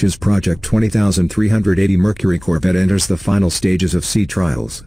His Project 20380 Mercury corvette enters the final stages of sea trials.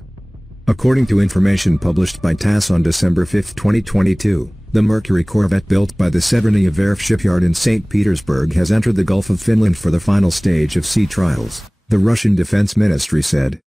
According to information published by TASS on December 5, 2022, the Mercury corvette built by the Severnaya Verf shipyard in St. Petersburg has entered the Gulf of Finland for the final stage of sea trials, the Russian Defense Ministry said.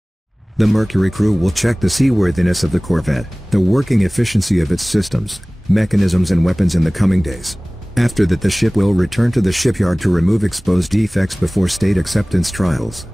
The Mercury crew will check the seaworthiness of the corvette, the working efficiency of its systems, mechanisms and weapons in the coming days. After that the ship will return to the shipyard to remove exposed defects before state acceptance trials.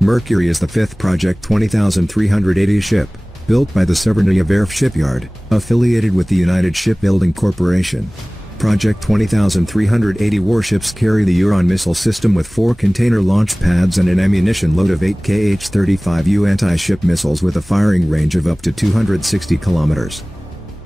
Mercury is the fifth Project 20380 ship, built by the Severnaya Verf shipyard, affiliated with the United Shipbuilding Corporation. Project 20380 warships carry the Uran missile system with four container launch pads and an ammunition load of 8 KH-35U anti-ship missiles with a firing range of up to 260 kilometers.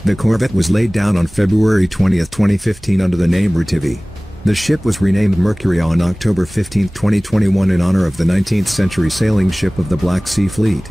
The corvette was laid down on February 20, 2015 under the name Retivy. The ship was renamed Mercury on October 15, 2021 in honor of the 19th century sailing ship of the Black Sea Fleet.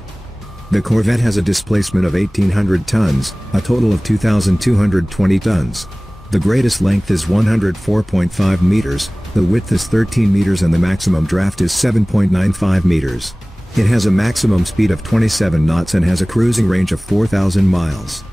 The Corvette has a displacement of 1800 tons, a total of 2220 tons. The greatest length is 104.5 meters, the width is 13 meters and the maximum draft is 7.95 meters. It has a maximum speed of 27 knots and has a cruising range of 4,000 miles.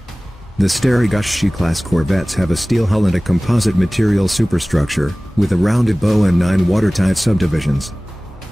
The Steregushchiy class corvettes have a steel hull and a composite material superstructure, with a rounded bow and nine watertight subdivisions.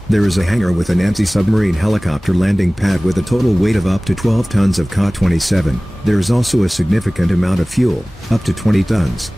There is a hangar with an anti-submarine helicopter landing pad with a total weight of up to 12 tons of Ka-27. There is also a significant amount of fuel, up to 20 tons.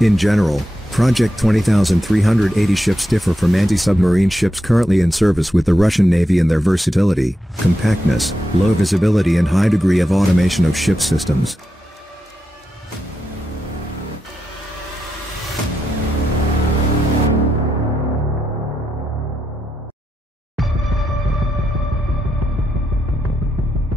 In general, Project 20380 ships differ from anti-submarine ships currently in service with the Russian Navy in their versatility, compactness, low visibility and high degree of automation of ship systems.